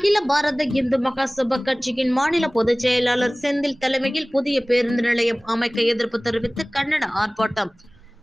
அகில பாரத இந்து மகாசபா கட்சியின் மாநில பொதுச் செயலாளர் செந்தில் தலைமையில் புதிய பேருந்து நிலையம் அமைக்க எதிர்ப்பு தெரிவித்து கன்னட ஆர்ப்பாட்டம்.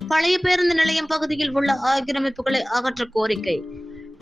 பழைய பேருந்து நிலையம் பகுதியில் உள்ள ஆக்கிரமிப்புகளை அகற்ற கோரிக்கை.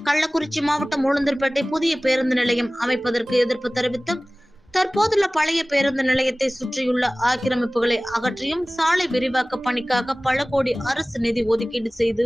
கள்ளக்குறிச்சி மாவட்டம் உளுந்தூர்பேட்டை புதிய பேருந்து நிலையம் அமைப்பதற்கு எதிர்ப்பு தெரிவித்து தற்போதுள்ள பழைய பேருந்து நிலையத்தை சுற்றியுள்ள ஆக்கிரமிப்புகளை அகற்றியும் சாலை விரிவாக்க பணிக்காக பல கோடி அரசு நிதி ஒதுக்கீடு செய்து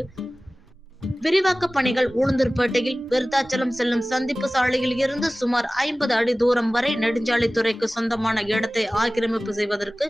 விரிவாக்க பணிகள் உளுந்தூர்பேட்டையில் விருத்தாச்சலம் செல்லும் சந்திப்பு சாலையில் இருந்து சுமார் ஐம்பது அடி தூரம் வரை நெடுஞ்சாலைத்துறைக்கு சொந்தமான இடத்தை ஆக்கிரமிப்பு செய்வதற்கு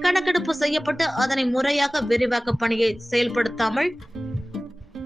கணக்கெடுப்பு செய்யப்பட்டு அதனை முறையாக விரிவாக்க பணியை செயல்படுத்தாமல்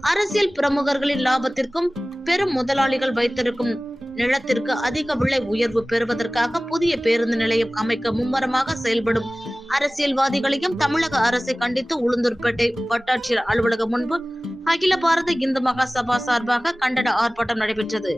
அரசியல் பிரமுகர்களின் லாபத்திற்கும் பெரும் முதலாளிகள் வைத்திருக்கும் நிலத்திற்கு அதிக விலை உயர்வு பெறுவதற்காக புதிய பேருந்து நிலையம் அமைக்க மும்மரமாக செயல்படும் அரசியல்வாதிகளையும் தமிழக அரசை கண்டித்து உளுந்தூர்பேட்டை வட்டாட்சியர் அலுவலகம் முன்பு அகில பாரத இந்து மகாசபா சார்பாக கண்டன ஆர்ப்பாட்டம் நடைபெற்றது.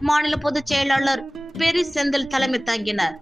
மாநில பொதுச் செயலாளர் பெரி செந்தில் தலைமை தாங்கினார்.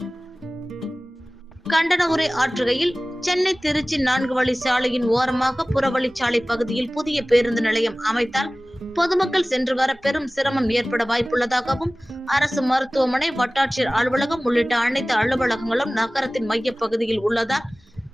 கண்டன உரை ஆற்றுகையில் சென்னை திருச்சி நான்கு வழி சாலையின் ஓரமாக புறவழிச்சாலை பகுதியில் புதிய பேருந்து நிலையம் அமைத்தால் பொதுமக்கள் சென்று வர பெரும் சிரமம் ஏற்பட வாய்ப்புள்ளதாகவும் அரசு மருத்துவமனை வட்டாட்சியர் அலுவலகம் உள்ளிட்ட அனைத்து அலுவலகங்களும் நகரத்தின் மைய பகுதியில் உள்ளதால்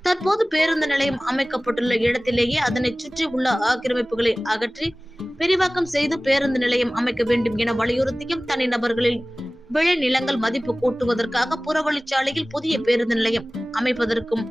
தற்போது பேருந்து நிலையம் அமைக்கப்பட்டுள்ள இடத்திலேயே அதனை சுற்றி உள்ள ஆக்கிரமிப்புகளை அகற்றி விரிவாக்கம் செய்து பேருந்து நிலையம் அமைக்க வேண்டும் என வலியுறுத்தியும் தனிநபர்களில் விளை நிலங்கள் மதிப்பு கூட்டுவதற்காக புறவழிச்சாலையில் புதிய பேருந்து நிலையம் அமைப்பதற்கும்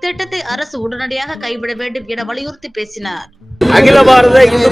திட்டத்தை அரசு உடனடியாக கைவிட வேண்டும் என வலியுறுத்தி பேசினார். அகில பாரத இந்து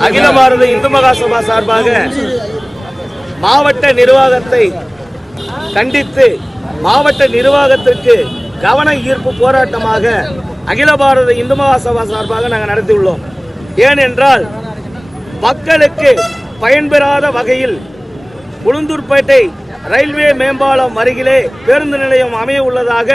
அகில பாரத இந்து மகாசபா சார்பாக மாவட்ட நிர்வாகத்தை கண்டித்து மாவட்ட நிர்வாகத்திற்கு கவன ஈர்ப்பு போராட்டமாக அகில பாரத இந்து மகாசபா சார்பாக நாங்கள் நடத்தியுள்ளோம். ஏனென்றால் மக்களுக்கு பயன்பெறாத வகையில் உளுந்தூர்பேட்டை ரயில்வே மேம்பாலம் அருகிலே பேருந்து நிலையம் அமைய உள்ளதாக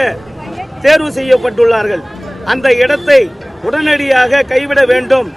தேர்வு செய்யப்பட்டுள்ளார்கள். அந்த இடத்தை உடனடியாக கைவிட வேண்டும்.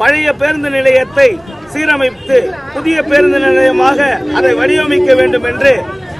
பழைய பேருந்து நிலையத்தை சீரமைத்து புதிய பேருந்து நிலையமாக அதை வடிவமைக்க வேண்டும் என்று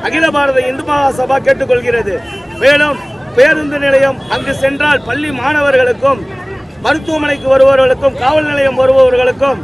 அகில பாரத இந்து மகாசபா கேட்டுக்கொள்கிறது. மேலும் பேருந்து நிலையம் அங்கு சென்றால் பள்ளி மாணவர்களுக்கும் மருத்துவமனைக்கு வருபவர்களுக்கும் காவல் நிலையம் வருபவர்களுக்கும்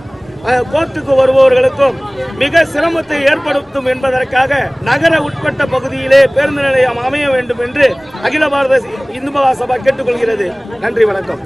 கோர்ட்டுக்கு வருபவர்களுக்கும் மிக சிரமத்தை ஏற்படுத்தும் என்பதற்காக நகர உட்பட்ட பகுதியிலே பேருந்து நிலையம் அமைய வேண்டும் என்று அகில பாரத இந்து மகாசபா கேட்டுக்கொள்கிறது. நன்றி வணக்கம்.